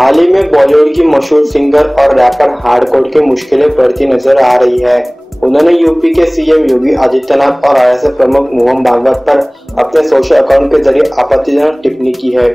हाल ही में बॉलीवुड की मशहूर सिंगर और रैपर हार्डकोर की मुश्किलें बढ़ती नज़र आ रही है। उन्होंने यूपी के सीएम योगी आदित्यनाथ और आरएसएस प्रमुख मोहन भागवत पर अपने सोशल अकाउंट के ज़रिए आपत्तिजनक टिप्पणी की है।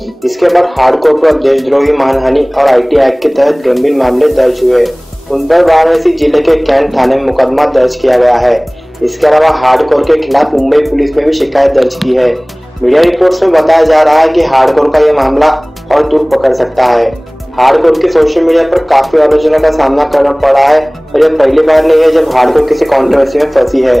इसके बाद हार्डकोर पर देशद्रोही, मानहानि और आईटी एक्ट के तहत गंभीर मामले दर्ज हुए। उन पर वाराणसी ज़िले के कैंट थाने में मुकदमा दर्ज किया गया है। इसके अलावा हार्डकोर के खिलाफ मुंबई पुलिस में भी शिकायत दर्ज की है। मीडिया रिपोर्ट्स में बताया जा रहा है कि हार्डकोर का यह मामला और दूर पकड़ सकता है। हार्डकोर के सोशल मीडिया पर काफ़ी आलोचना का सामना करना पड़ा है और यह पहली बार नहीं है जब हार्डकोर किसी कंट्रोवर्सी में फंसी है।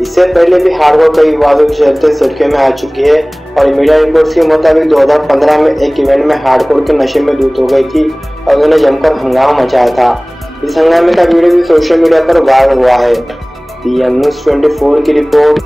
इससे पहले भी हार्डकोर कई विवादों के चलते सुर्खियों में आ चुकी है और मीडिया रिपोर्ट्स के मुताबिक 2015 में एक इवेंट में हार्डकोर के नशे में दूत हो गई थी और उन्होंने जमकर हंगामा मचाया था। इस हंगामे का वीडियो भी सोशल मीडिया पर वायरल हुआ है। पीएम न्यूज़ 24 की रिपोर्ट